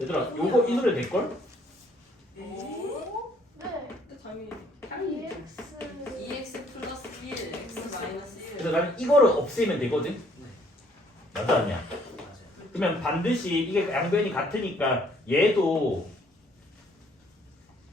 얘들아 요거 인수를 될걸? 오? 네. 근데 당연히 EX 2x 플러스 1 x 마이너스 1 그래서 나는 이거를 없애면 되거든? 맞아 아니야? 맞아요. 그러면 반드시 이게 양변이 같으니까 얘도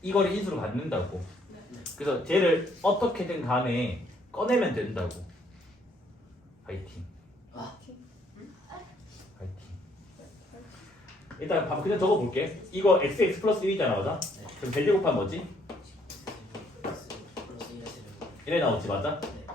이거를 인수로 받는다고. 그래서 쟤를 어떻게든 간에 꺼내면 된다고. 파이팅. 아. 파이팅. 일단 밥 그냥 적어볼게. 이거 xx 플러스 1이잖아, 맞아? 네. 그럼 대제곱하면 뭐지? 플러스 플러스 1의 세제곱. 1에 나오지, 맞아? 네.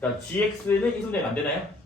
자, gx는 인수되면 안 되나요?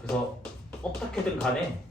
그래서 어떻게든 간에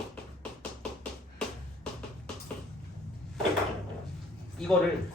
이거를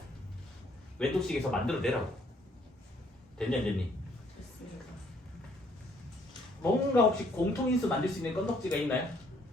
왼쪽식에서 만들어내라고 됐냐 안 됐니? 뭔가 혹시 공통인수 만들 수 있는 건덕지가 있나요?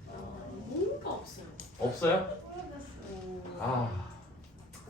뭔가 없어요 없어요? 아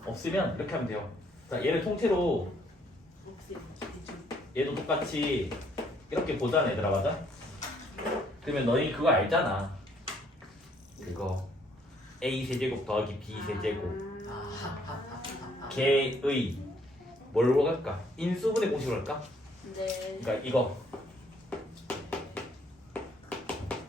없으면 이렇게 하면 돼요 자 얘를 통째로 얘도 똑같이 이렇게 보잖아 얘들아 맞아? 그러면 너희 그거 알잖아 그거 a 세제곱 더하기 b 세제곱 개의 뭘로 갈까? 인수분해 공식으로 할까? 네 그러니까 이거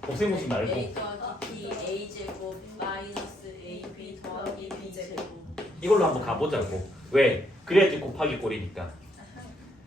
곱셈 공식 말고 a 더하기 b a 제곱 마이너스 a b 더하기 b 제곱 이걸로 한번 가보자고 왜? 그래야지 곱하기 꼴이니까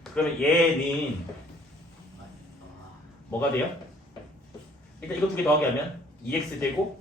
그러면 얘는 뭐가 돼요? 일단 이거 두 개 더하기 하면 2x 제곱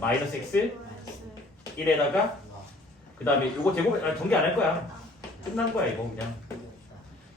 마이너스 x 마이너스 1에다가 와. 그 다음에 이거 제곱 아, 전개 안 할 거야 끝난 거야 이거 그냥.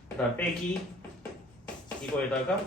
그 다음 빼기 이거에다가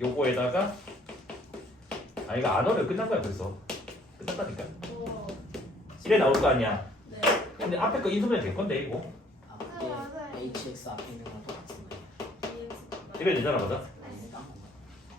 요거에다가 아 이거 안 어려 끝난 거야 벌써 끝났다니까 어. 1에 나올 거 아니야 네 근데 앞에 거 인수면 될 건데 이거 앞에 맞아요. HX 앞에 있는 거랑 똑같은 거예요. 이래 되잖아 맞아?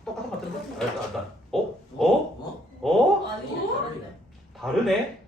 똑같은 거 같은 거? 알았다 알았다 어? 어? 어? 어? 아니 이게 다른데? 다르네?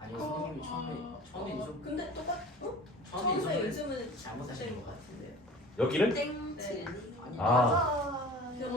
아니 선생님이 처음에 처음에 좀 근데 똑같 어? 처음에 처음에 요즘은 잘못하신 것 같은데. 여기를? 땡칠 아니 아. 맞아.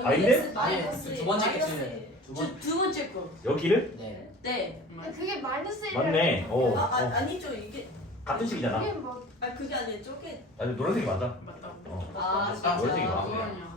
아닌데? 마이너스 아니, 두 번째 게두 번. 두, 두 번째 거 여기를? 네. 네. 근데 그게 마이너스 1 맞네 어, 아, 어. 아 아니죠 이게 같은 식이잖아 이게 뭐 아 그게 아니라 쪼개 아니 노란색이 맞아 맞다. 어. 아 노란색이 진짜 맞네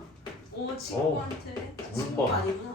오 친구한테 물법. 아니구나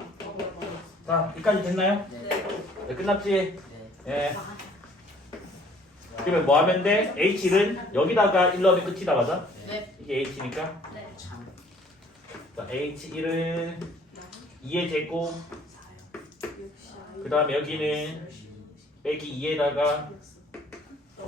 자 여기까지 됐나요? 네. 네 네, 끝났지? 네. 예 그러면 뭐 하면 돼? H는 여기다가 1 넣으면 끝이다 맞아? 네. 이게 H니까 네. 참. 자 H1은 2의 제곱 그 다음에 여기는 빼기 2에다가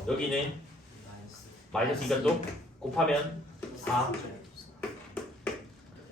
여기는 마이너스. 마이너스 2가 또 곱하면 4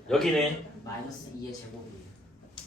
여기는 마이너스 2의 제곱이에요.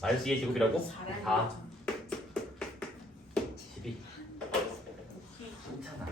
마이너스 2의 제곱이라고? 4 12 괜찮아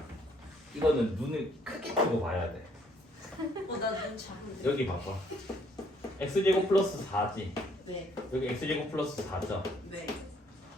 이거는 눈을 크게 뜨고 봐야 돼 어나눈 작은데 여기 봐봐 x제곱 플러스 4지 네 여기 x제곱 플러스 4죠 네.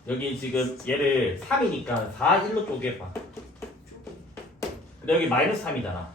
여기 지금 얘를 3이니까 4, 1로 쪼개봐 근데 여기 마이너스 3이잖아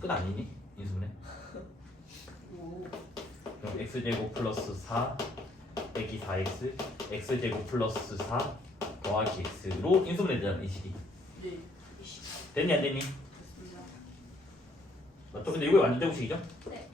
끝 아니니? 인수분해 오. 그럼 x제곱 플러스 4 빼기 4x x제곱 플러스 4 더하기 x로 인수분해 되잖아 이 식이 네. 됐니 안 됐니? 맞죠? 근데 이거 완전 제곱식이죠? 네.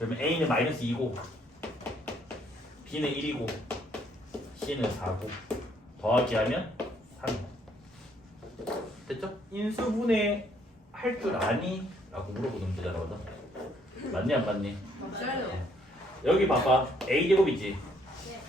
그러면 a는 마이너스 2고 b는 1이고 c는 4고 더하기 하면 3 됐죠? 인수분해 할 줄 아니? 라고 물어보는 문제잖아 맞아? 맞니 안 맞니? 맞아요. 여기 봐봐 a제곱이지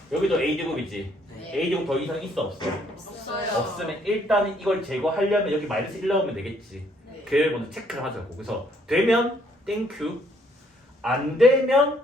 여기도 a제곱이지 네. a제곱 더 이상 있어 없어? 없어요. 없으면 일단은 이걸 제거하려면 여기 마이너스 1 넣으면 되겠지 네. 걔를 먼저 체크를 하자고 그래서 되면 땡큐 안 되면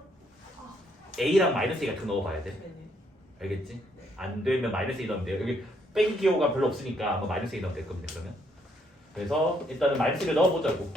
a랑 마이너스 2 같은 거 넣어봐야 돼. 네. 알겠지? 안 되면 마이너스 2 넣으면 돼요. 여기 빼기 기호가 별로 없으니까 아마 마이너스 2 넣으면 될 겁니다 그러면. 그래서 일단은 마이너스 1을 넣어보자고.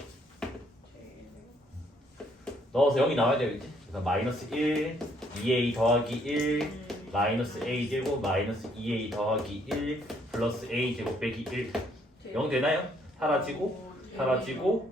넣어서 0이 나와야 되겠지? 그래서 마이너스 1 2a 더하기 1 마이너스 a 제곱 마이너스 2a 더하기 1 플러스 a 제곱 빼기 1 0 되나요? 사라지고 사라지고.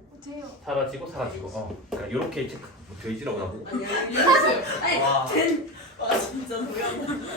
사라지고 사라지고. 어 그러니까 이렇게 체크. 뭐 돼지라고 하고 아니 아니 와. 된. 와 진짜 뭐야.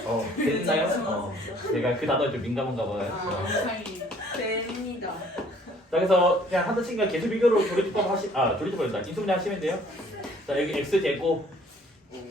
어 됐나요? 어 내가 그 단어에 좀 민감한가 봐요 아. 어. 영상이 됩니다. 자 그래서 그냥 하던 친구가 계수 비교로 조리집법 하시 아 조리집법이다 인수분해 하시면 돼요 자 여기 x 제곱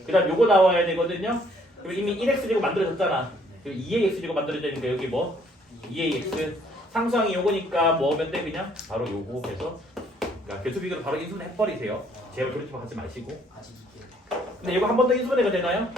그 다음 요거 나와야 되거든요 그리고 이미 1x 제곱 만들어졌잖아 그리고 2ax 제곱 만들어졌으니까 여기 뭐 2ax 상수항이 요거니까 뭐 하면 돼 그냥 바로 요거 해서 그러니까 개수 비교로 바로 인수분해 해버리세요 제발 조리집법 하지 마시고 아직 이게 근데 이거 한 번 더 인수분해가 되나요?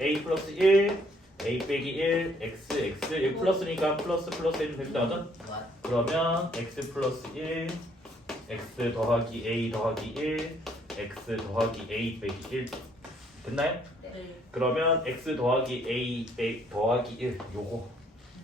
a 플러스 1 a 빼기 1 x x 여기 플러스니까 플러스 플러스 해주면 됩니다? 무한 그러면 x 플러스 1 x 더하기 a 더하기 1 x 더하기 a 빼기 1 됐나요? 네. 그러면 x 더하기 a 빼 더하기 1 요거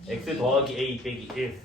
x 더하기 a 빼기 1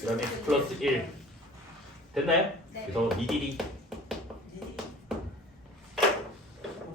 그다음 x 플러스 1 됐나요? 네. 그래서 니들이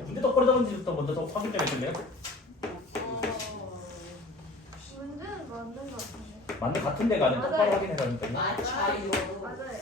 문제 똑바로 적은지부터 먼저 좀 확인 좀 해줄래요? 어. 문제는 맞는 것 같은데. 맞는 같은 데 가는 똑바로 맞아요. 확인해라니까요 맞아요. 맞아요.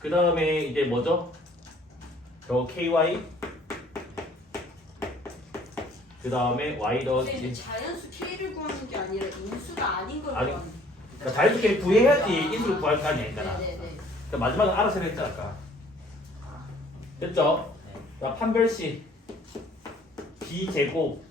그 다음에 이제 뭐죠? 저 KY 그 다음에 Y 근데 이제 자연수 K를 구하는 게 아니라 인수가 아닌 걸 아니, 구하는. 그러니까 자연스럽게 구해야지 인수를 구할 거 아니야 있잖아 네네네. 그러니까 마지막은 알아서 했잖아 아까 됐죠? 네. 자 판별식 B 제곱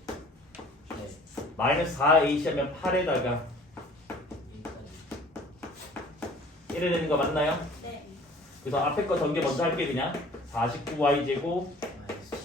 네 마이너스 4AC 하면 8에다가 여기까지 이래 되는 거 맞나요? 네. 그래서 앞에 거 전개 먼저 할게 그냥 49Y 제곱 마이너스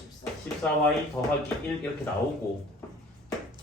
14 14y 더하기 1 이렇게 나오고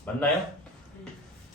맞나요?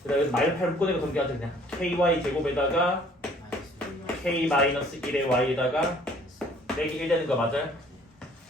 그다음에 마이너스 8을 꺼내고 전개하자 그냥 ky 제곱에다가 k 마이너스 1의 y에다가 빼기 1 되는 거 맞아요?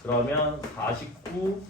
그러면 49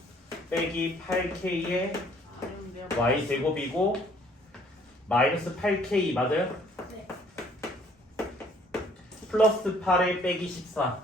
빼기 8k의 y 제곱이고 마이너스 8k 맞아요? 네. 플러스 8에 빼기 14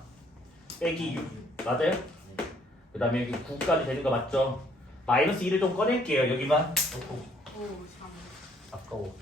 빼기 6 맞아요? 네. 그 다음에 여기 9까지 되는 거 맞죠? 마이너스 1을 좀 꺼낼게요 여기만 오. 아까워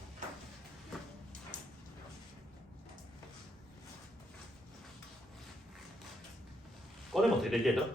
꺼내면 어떻게 되지 얘들아?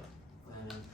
그러면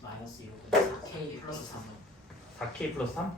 마이너스 1 4K 플러스 3 4k 플러스 3?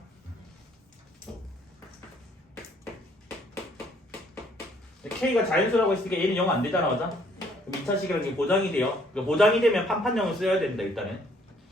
k가 자연수라고 했으니까 얘는 0 안 되잖아 맞아? 그럼 2차식이라는 게 보장이 돼요 그러니까 보장이 되면 판판형을 써야 된다 일단은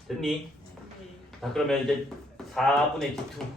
됐니? 자 그러면 이제 4분의 d2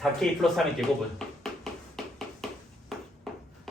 4k 플러스 3의 제곱은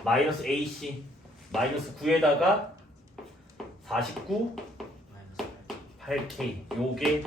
마이너스 ac 마이너스 9에다가 49 마이너스 8k 요게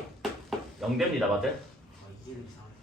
0됩니다 맞아요? 8 어, 이게 이상하네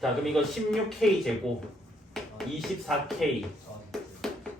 자 그럼 이거 16k 제곱 어, 24k 어,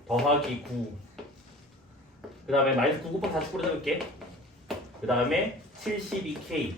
더하기 9 그 다음에 마이너스 9 곱하기 49로 적을게 그 다음에 72k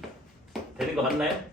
되는 거 맞나요?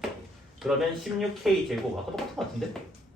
그러면 16k 제곱 아까 똑같은 거 같은데?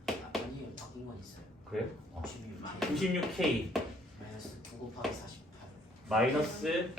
아, 아니 바뀐 건 있어요 그래요? 어. 96 96k 마이너스 9 곱하기 48 마이너스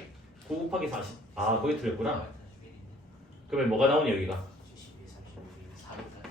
9 곱하기 40. 아, 거기 틀렸구나. 그러면 뭐가 나오니 여기가? 72, 36, 400까지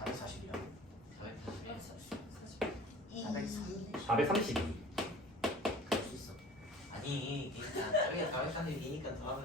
440이라고 432. 할수 있어 아니 일단 저희가 가격산들이니까 더하면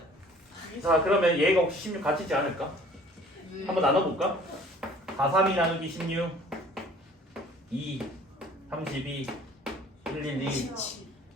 자, 그러면 얘가 혹시 16 같이지 않을까? 한번 나눠볼까? 4, 3이 나누기 16 2 32 1, 1, 2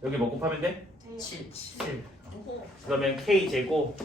여기 뭐 곱하면 돼? 돼요. 7 7 오호. 그러면 k 제곱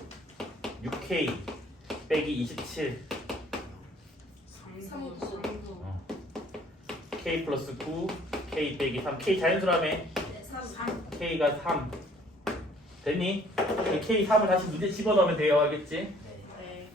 6k 빼기 27 삼구. k 플러스 9 k 빼기 3 k 자연수라며 네, 삼. k가 3 됐니? k 3을 다시 문제 집어넣으면 돼요 알겠지? 네 네.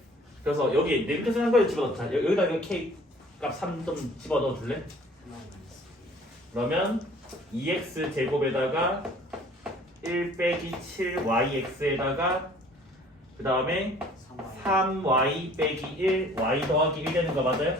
그래서 여기 네임드 쓰는 거에 집어넣자 여- 여기다 이거 k 값 3 좀 집어넣어 줄래? 그러면 2x 제곱에다가 1 빼기 7yx에다가 그 다음에 3y 3y 빼기 1 y 더하기 1 되는 거 맞아요? 네.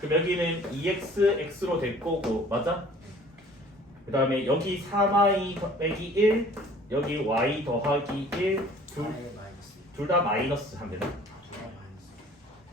그럼 여기는 2x x로 될 거고 맞아? 그 다음에 여기 3y 더- 빼기 1 여기 y 더하기 1 둘 다 마이너스 하면 되나? 아, 2y 마이너스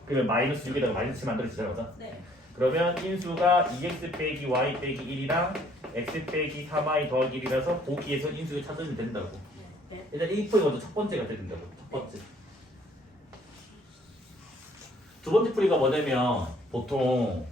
그러면 마이너스 6에다가 마이너스 7 만들어지잖아 맞아? 네. 그러면 인수가 2x 빼기 y 빼기 1이랑 x 빼기 3y 더하기 1이라서 보기에서 인수를 찾으면 된다고. 네. 일단 1포이 먼저 첫 번째가 된다고. 첫 번째. 두 번째 풀이가 뭐냐면 보통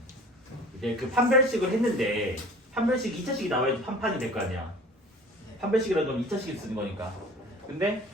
이제 그 판별식을 했는데 판별식 2차식이 나와야지 판판이 될 거 아니야. 판별식이라는 건 2차식을 쓰는 거니까. 근데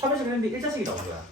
판별식을 했는데 1차식이 나온 거야.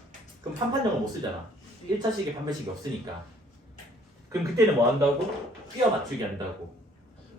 그럼 판판형을 못 쓰잖아. 1차식에 판별식이 없으니까. 그럼 그때는 뭐 한다고? 끼어 맞추기 한다고.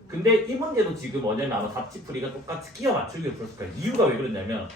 근데 이 문제도 지금 뭐냐면 아마 답지풀이가 똑같이 끼어 맞추기를 풀었을 거야. 이유가 왜 그러냐면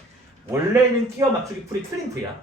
원래는 끼어 맞추기 풀이 틀린 풀이야.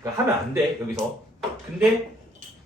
그러니까 하면 안 돼 여기서. 근데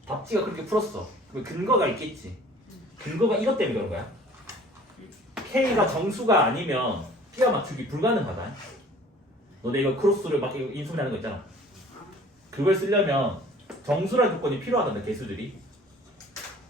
답지가 그렇게 풀었어. 근거가 있겠지. 근거가 이것 때문에 그런 거야. K가 정수가 아니면 끼어 맞추기 불가능하다. 너네 이거 크로스를 막 인수하는 거 있잖아. 그걸 쓰려면 정수라는 조건이 필요하단다 개수들이.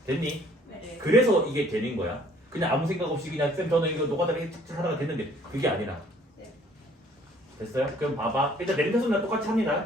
됐니? 네. 그래서 이게 되는 거야. 그냥 아무 생각 없이 그냥 쌤 저는 이거 노가다를 하다가 됐는데 그게 아니라. 네. 됐어요? 그럼 봐봐. 일단 렌트수는 똑같이 합니다.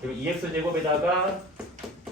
그럼 2x 제곱에다가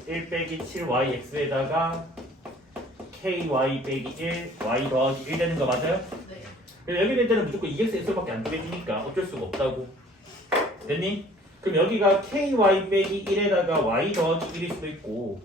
1 빼기 7yx에다가 ky 빼기 1 y 더하기 1 되는 거 맞아요? 네. 여기 될 때는 무조건 2x x밖에 안 되니까 어쩔 수가 없다고. 됐니? 그럼 여기가 ky 빼기 1에다가 y 더하기 1일 수도 있고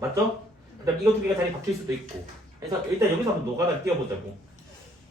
맞죠? 그 다음 이거 두 개가 자리 바뀔 수도 있고 그래서 일단 여기서 한번 노가다 띄워보자고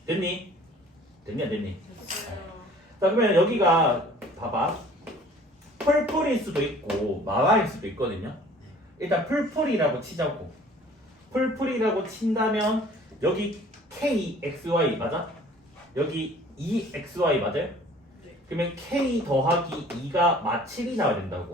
됐니? 안 됐니? 자 그러면 여기가 봐봐 풀풀일 수도 있고 마마일 수도 있거든요 일단 풀풀이라고 치자고 풀풀이라고 친다면 여기 kxy 맞아? 여기 2xy 맞아요? 네. 그러면 k 더하기 2가 마7이 나와야 된다고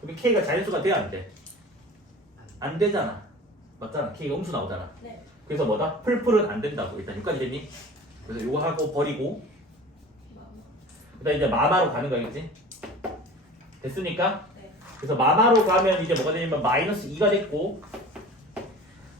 그러면 k가 자연수가 돼야 안 돼? 안 되잖아 맞잖아 k가 음수 나오잖아 네. 그래서 뭐다? 풀풀은 안 된다고 일단 여기까지 됐니? 그래서 이거 하고 버리고 그다음 이제 마마로 가는 거겠지? 됐으니까? 네. 그래서 마마로 가면 이제 뭐가 되냐면 마이너스 2가 됐고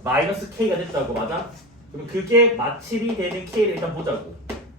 마이너스 k가 됐다고 맞아? 그럼 그게 마칠이 되는 k를 일단 보자고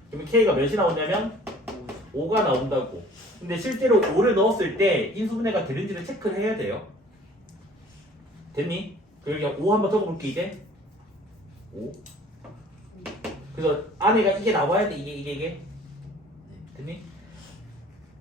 그러면 k가 몇이 나오냐면 5가 나온다고 근데 실제로 5를 넣었을 때 인수분해가 되는지를 체크를 해야 돼요 됐니? 그럼 5 한번 적어볼게 이제 5 그래서 안에가 이게 나와야 돼 이게 이게 이게 됐니?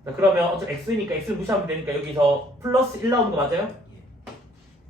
자, 그러면 어차피 x니까 x를 무시하면 되니까 여기서 플러스 1 나오는 거 맞아요?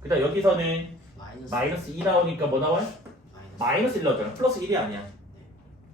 그 다음 여기서는 마이너스 마이너스 2 나오니까 뭐 나와요? 마이너스 마이너스 1 나오잖아 플러스 1이 아니야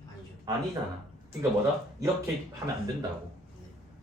아니죠. 아니잖아 그러니까 뭐다? 이렇게 하면 안 된다고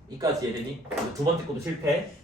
이까지? 그래서 두 번째 것도 실패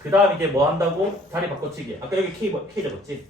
그 다음 이제 뭐 한다고? 자리 바꿔치기 아까 여기 K, 뭐- K 잡았지?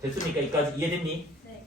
됐으니까 이까지 이해됐니? 네.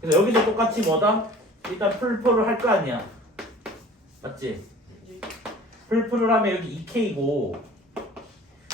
그래서 여기서 똑같이 뭐다? 일단 풀풀을 할 거 아니야. 맞지? 풀풀을 하면 여기 2K고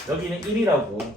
여기는 1이라고.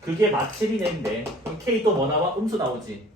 그게 마7이 되는데 그럼 K 또 뭐 나와? 음수 나오지.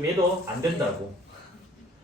네. 그럼 얘도 안 된다고.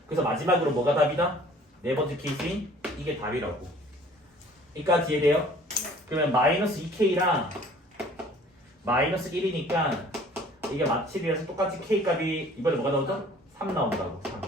그래서 마지막으로 뭐가 답이다? 네 번째 케이스인 이게 답이라고. 이까지 이해돼요? 그러면 마이너스 2K랑 마이너스 1이니까 이게 마7이라서 똑같이 K 값이 이번에 뭐가 나오죠? 3 나온다고. 3.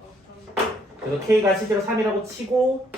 어, 그럼 그래서 K가 실제로 3이라고 치고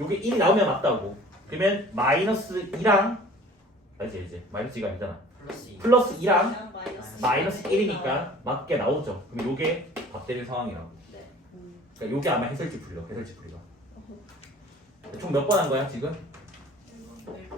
요게 1이 나오면 맞다고. 그러면 마이너스 2랑 알지 이제 마이너스 2가 아니잖아. 플러스 2. 플러스 2랑 그냥 마이너스 마이너스 1이니까 맞게 나오죠. 그럼 요게 답되는 상황이라고. 네. 그러니까 요게 아마 해설지 풀려. 해설지 풀려. 총몇 번 한 거야 지금? 네.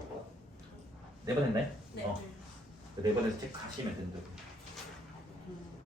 네번 했나요? 네. 어. 네 번에서 체크하시면 된다고.